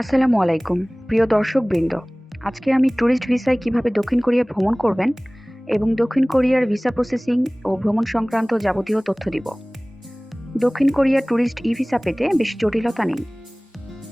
আসসালামু আলাইকুম, প্রিয় দর্শক বৃন্দ আজকে আমি ট্যুরিস্ট ভিসায় কীভাবে দক্ষিণ কোরিয়া ভ্রমণ করবেন এবং দক্ষিণ কোরিয়ার ভিসা প্রসেসিং ও ভ্রমণ সংক্রান্ত যাবতীয় তথ্য দিব। দক্ষিণ কোরিয়ার ট্যুরিস্ট ই ভিসা পেতে বেশি জটিলতা নেই।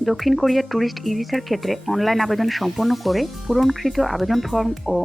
দক্ষিণ কোরিয়ার ট্যুরিস্ট ই ভিসার ক্ষেত্রে অনলাইন আবেদন সম্পন্ন করে পূরণকৃত আবেদন ফর্ম ও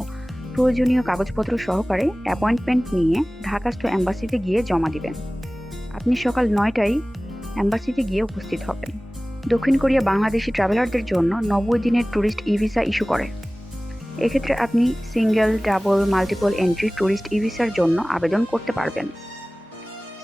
প্রয়োজনীয় কাগজপত্র সহকারে অ্যাপয়েন্টমেন্ট নিয়ে ঢাকাস্থ অ্যাম্বাসিতে গিয়ে জমা দিবেন। আপনি সকাল নয়টায় অ্যাম্বাসিতে গিয়ে উপস্থিত হবেন। দক্ষিণ কোরিয়া বাংলাদেশি ট্রাভেলারদের জন্য নব্বই দিনের ট্যুরিস্ট ই ভিসা ইস্যু করে। এক্ষেত্রে আপনি single double multiple entry tourist E ভিসার জন্য আবেদন করতে পারবেন।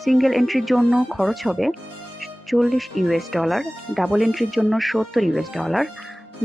সিঙ্গেল এন্ট্রির জন্য খরচ হবে চল্লিশ ইউএস ডলার ডাবল এন্ট্রির জন্য সত্তর ইউএস ডলার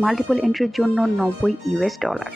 মাল্টিপল এন্ট্রির জন্য নব্বই ইউএস ডলার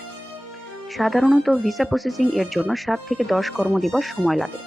সাধারণত ভিসা প্রসেসিং এর জন্য সাত থেকে দশ কর্মদিবস সময় লাগে।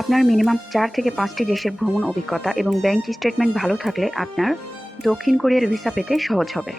আপনার মিনিমাম চার থেকে পাঁচটি দেশের ভ্রমণ অভিজ্ঞতা এবং ব্যাংক স্টেটমেন্ট ভালো থাকলে আপনার দক্ষিণ কোরিয়ার ভিসা পেতে সহজ হবে।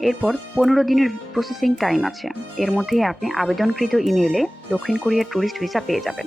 এরপর পনেরো দিনের প্রসেসিং টাইম আছে। এর মধ্যেই আপনি আবেদনকৃত ইমেইলে দক্ষিণ কোরিয়ার ট্যুরিস্ট ভিসা পেয়ে যাবেন।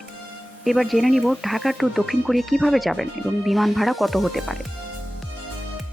এবার জেনে নিব ঢাকা টু দক্ষিণ কোরিয়া কীভাবে যাবেন এবং বিমান ভাড়া কত হতে পারে।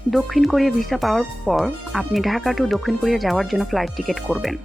দক্ষিণ কোরিয়া ভিসা পাওয়ার পর আপনি ঢাকা টু দক্ষিণ কোরিয়া যাওয়ার জন্য ফ্লাইট টিকিট করবেন।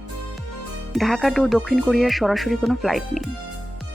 ঢাকা টু দক্ষিণ কোরিয়ার সরাসরি কোনো ফ্লাইট নেই।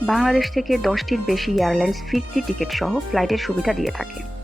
বাংলাদেশ থেকে দশটির বেশি এয়ারলাইন্স ফিরতি টিকিট সহ ফ্লাইটের সুবিধা দিয়ে থাকে।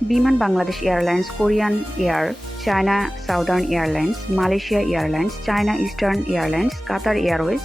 Biman Bangladesh Airlines, Korean Air, China Southern Airlines, Malaysia Airlines, China Eastern Airlines, Qatar Airways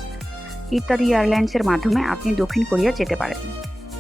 ইত্যাদি এয়ারলাইন্সের মাধ্যমে আপনি দক্ষিণ কোরিয়া যেতে পারেন।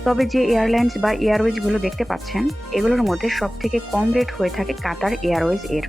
তবে যে এয়ারলাইন্স বা এয়ারওয়েজগুলো দেখতে পাচ্ছেন, এগুলোর মধ্যে সবথেকে কম রেট হয়ে থাকে কাতার এয়ারওয়েজ এর।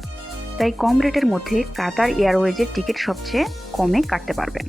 তাই কম রেটের মধ্যে কাতার এয়ারওয়েজের টিকিট সবচেয়ে কমে কাটতে পারবেন।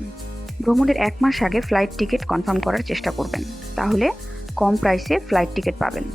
ভ্রমণের এক মাস আগে ফ্লাইট টিকিট কনফার্ম করার চেষ্টা করবেন। তাহলে কম প্রাইসে ফ্লাইট টিকিট পাবেন।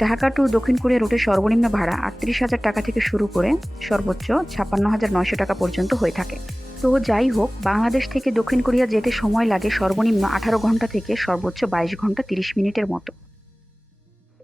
ঢাকা টু দক্ষিণ কোরিয়া রুটের সর্বনিম্ন ভাড়া আটত্রিশ হাজার টাকা থেকে শুরু করে সর্বোচ্চ ছাপ্পান্ন হাজার নয়শো টাকা পর্যন্ত হয়ে থাকে। তো যাই হোক, বাংলাদেশ থেকে দক্ষিণ কোরিয়া যেতে সময় লাগে সর্বনিম্ন আঠারো ঘণ্টা থেকে সর্বোচ্চ বাইশ ঘণ্টা তিরিশ মিনিটের মতো।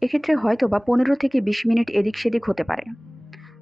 এক্ষেত্রে হয়তো বা পনেরো থেকে বিশ মিনিট এদিক সেদিক হতে পারে।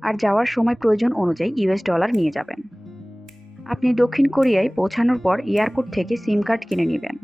আর যাওয়ার সময় প্রয়োজন অনুযায়ী ইউএস ডলার নিয়ে যাবেন। আপনি দক্ষিণ কোরিয়ায় পৌঁছানোর পর এয়ারপোর্ট থেকে সিম কার্ড কিনে নেবেন।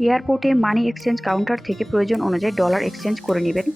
এয়ারপোর্টে মানি এক্সচেঞ্জ কাউন্টার থেকে প্রয়োজন অনুযায়ী ডলার এক্সচেঞ্জ করে নেবেন।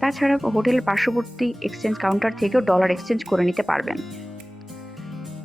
তাছাড়া হোটেলের পার্শ্ববর্তী এক্সচেঞ্জ কাউন্টার থেকেও ডলার এক্সচেঞ্জ করে নিতে পারবেন।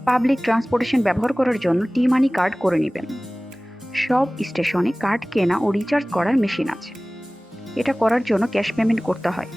পাবলিক ট্রান্সপোর্টেশন ব্যবহার করার জন্য টি মানি কার্ড করে নেবেন। সব স্টেশনে কার্ড কেনা ও রিচার্জ করার মেশিন আছে। এটা করার জন্য ক্যাশ পেমেন্ট করতে হয়।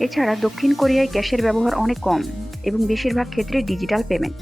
এছাড়া দক্ষিণ কোরিয়ায় ক্যাশের ব্যবহার অনেক কম এবং বেশিরভাগ ক্ষেত্রে ডিজিটাল পেমেন্ট।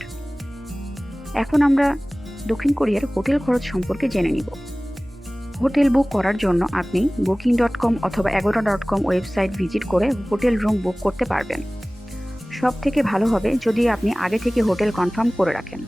এখন আমরা দক্ষিণ কোরিয়ার হোটেল খরচ সম্পর্কে জেনে নিব। হোটেল বুক করার জন্য আপনি বুকিং ডট কম অথবা Agoda dot com website visit করে হোটেল রুম বুক করতে পারবেন। সব থেকে ভালো হবে যদি আপনি আগে থেকে হোটেল কনফার্ম করে রাখেন।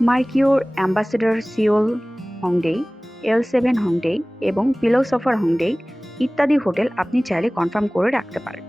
Mercure ambassador Seoul Hongdae, L seven Hongdae এবং পিলো সফার হংডে ইত্যাদি হোটেল আপনি চাইলে কনফার্ম করে রাখতে পারেন।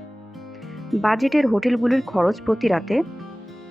বাজেটের হোটেলগুলির খরচ প্রতি রাতে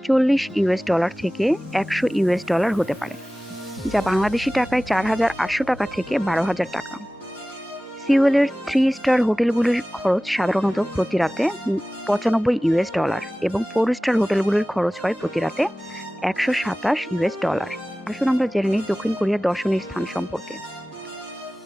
চল্লিশ ইউএস ডলার থেকে একশো ইউএস ডলার হতে পারে। যা বাংলাদেশি টাকায় চার হাজার আটশো টাকা থেকে বারো হাজার টাকা। সিওয়েলের থ্রি স্টার হোটেলগুলির খরচ সাধারণত প্রতি রাতে পঁচানব্বই ইউএস ডলার এবং ফোর স্টার হোটেলগুলির খরচ হয় প্রতি রাতে একশো সাতাশ ইউএস ডলার। আসুন আমরা জেনে নিই দক্ষিণ কোরিয়ার দর্শনীয় স্থান সম্পর্কে।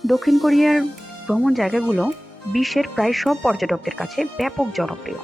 দক্ষিণ কোরিয়ার ভ্রমণ জায়গাগুলো বিশ্বের প্রায় সব পর্যটকদের কাছে ব্যাপক জনপ্রিয়।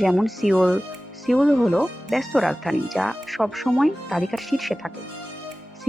যেমন সিওল সিওল হলো ব্যস্ত রাজধানী যা সবসময় তালিকার শীর্ষে থাকে।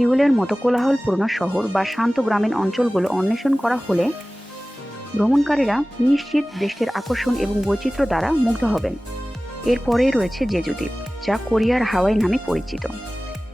সিউলের মতো কোলাহলপূর্ণ শহর বা শান্ত গ্রামীণ অঞ্চলগুলো অন্বেষণ করা হলে ভ্রমণকারীরা নিশ্চিত দেশটির আকর্ষণ এবং বৈচিত্র্য দ্বারা মুগ্ধ হবেন। এরপরেই রয়েছে জেজু দ্বীপ যা কোরিয়ার হাওয়াই নামে পরিচিত।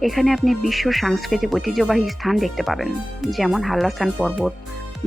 এখানে আপনি বিশ্ব সাংস্কৃতিক ঐতিহ্যবাহী স্থান দেখতে পাবেন, যেমন হাল্লাসান পর্বত,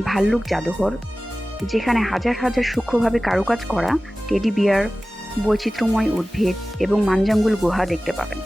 ভাল্লুক জাদুঘর, যেখানে হাজার হাজার সূক্ষ্মভাবে কারুকাজ করা টেডি বিয়ার, বৈচিত্র্যময় উদ্ভিদ এবং মানজাঙ্গুল গুহা দেখতে পাবেন।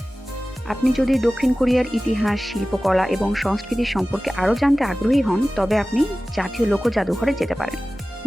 আপনি যদি দক্ষিণ কোরিয়ার ইতিহাস, শিল্পকলা এবং সংস্কৃতি সম্পর্কে আরও জানতে আগ্রহী হন, তবে আপনি জাতীয় লোক জাদুঘরে যেতে পারেন।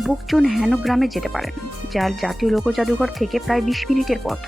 বুকচুন হ্যানোগ্রামে যেতে পারেন, যার জাতীয় লোক জাদুঘর থেকে প্রায় বিশ মিনিটের পথ।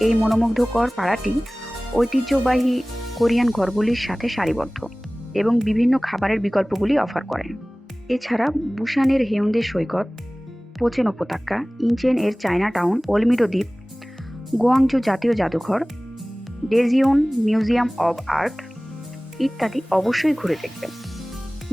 এই মনোমুগ্ধকর পাড়াটি ঐতিহ্যবাহী কোরিয়ান ঘরগুলির সাথে সারিবদ্ধ এবং বিভিন্ন খাবারের বিকল্পগুলি অফার করে। এছাড়া বুসানের হেউন্দে সৈকত, পোচেন উপত্যকা ইনচেন এর চায়না টাউন, ওলমিডো দ্বীপ, গোয়াংজু জাতীয় জাদুঘর ডেজিওন মিউজিয়াম অব আর্ট ইত্যাদি অবশ্যই ঘুরে দেখবেন।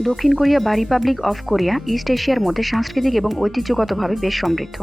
দক্ষিণ কোরিয়া বা রিপাবলিক অফ কোরিয়া ইস্ট এশিয়ার মধ্যে সাংস্কৃতিক এবং ঐতিহ্যগতভাবে বেশ সমৃদ্ধ।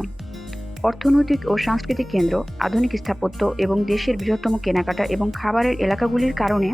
অর্থনৈতিক ও সাংস্কৃতিক কেন্দ্র, আধুনিক স্থাপত্য এবং দেশের বৃহত্তম কেনাকাটা এবং খাবারের এলাকাগুলির কারণে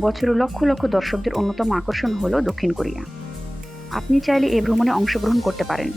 বছরে লক্ষ লক্ষ দর্শকদের অন্যতম আকর্ষণ হল দক্ষিণ কোরিয়া। আপনি চাইলে এই ভ্রমণে অংশগ্রহণ করতে পারেন।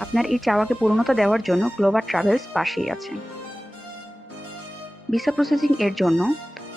আপনার এই চাওয়াকে পূর্ণতা দেওয়ার জন্য গ্লোবাল ট্রাভেলস পাশেই আছে। ভিসা প্রসেসিং এর জন্য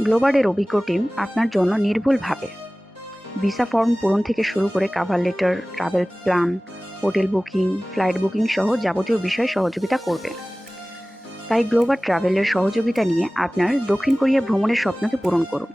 গ্লোবার্ডের অভিজ্ঞ টিম আপনার জন্য নির্ভুলভাবে ভিসা ফর্ম পূরণ থেকে শুরু করে cover letter travel plan hotel booking flight booking সহ যাবতীয় বিষয়ে সহযোগিতা করবে। তাই গ্লোবাল ট্রাভেলের সহযোগিতা নিয়ে আপনার দক্ষিণ কোরিয়া ভ্রমণের স্বপ্নকে পূরণ করুন।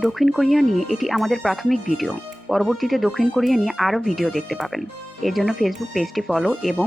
দক্ষিণ কোরিয়া নিয়ে এটি আমাদের প্রাথমিক ভিডিও। পরবর্তীতে দক্ষিণ কোরিয়া নিয়ে আরও ভিডিও দেখতে পাবেন। এর জন্য ফেসবুক পেজটি ফলো এবং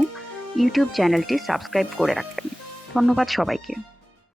ইউটিউব চ্যানেলটি সাবস্ক্রাইব করে রাখবেন। ধন্যবাদ সবাইকে।